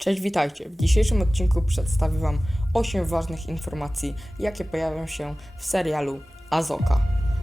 Cześć, witajcie. W dzisiejszym odcinku przedstawię Wam 8 ważnych informacji, jakie pojawią się w serialu Azoka.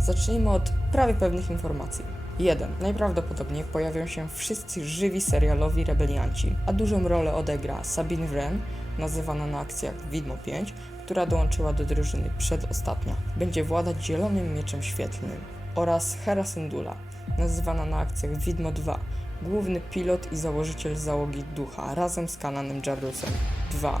Zacznijmy od prawie pewnych informacji. 1. Najprawdopodobniej pojawią się wszyscy żywi serialowi rebelianci, a dużą rolę odegra Sabine Wren, nazywana na akcjach Widmo 5, która dołączyła do drużyny przedostatnia. Będzie władać zielonym mieczem świetlnym. Oraz Hera Syndulla, nazywana na akcjach Widmo 2, główny pilot i założyciel załogi Ducha razem z Kananem Jarrusem. 2.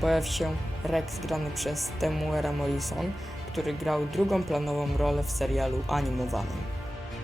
Pojawi się Rex grany przez Temuera Morrison, który grał drugą planową rolę w serialu animowanym.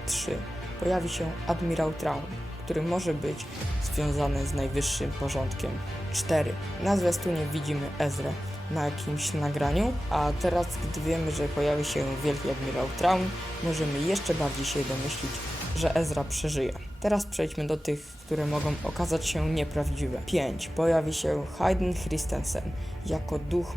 3. Pojawi się Admirał Traun, który może być związany z najwyższym porządkiem. 4. Na zwiastunie widzimy Ezrę na jakimś nagraniu, a teraz gdy wiemy, że pojawi się Wielki Admirał Traun, możemy jeszcze bardziej się domyślić, że Ezra przeżyje. Teraz przejdźmy do tych, które mogą okazać się nieprawdziwe. 5. Pojawi się Hayden Christensen jako duch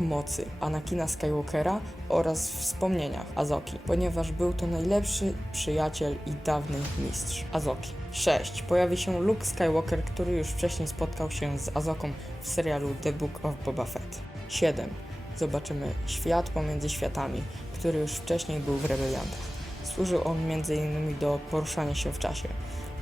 mocy Anakina Skywalkera oraz w wspomnieniach Azoki, ponieważ był to najlepszy przyjaciel i dawny mistrz Azoki. 6. Pojawi się Luke Skywalker, który już wcześniej spotkał się z Azoką w serialu The Book of Boba Fett. 7. Zobaczymy świat pomiędzy światami, który już wcześniej był w Rebeliantach. Służył on m.in. do poruszania się w czasie.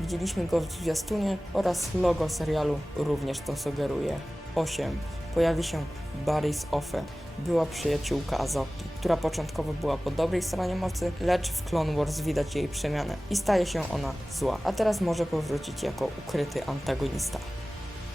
Widzieliśmy go w zwiastunie oraz logo serialu również to sugeruje. 8. Pojawi się Baris Offe, była przyjaciółka Azoki, która początkowo była po dobrej stronie mocy, lecz w Clone Wars widać jej przemianę i staje się ona zła, a teraz może powrócić jako ukryty antagonista.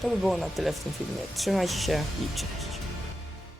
To by było na tyle w tym filmie. Trzymajcie się i cześć.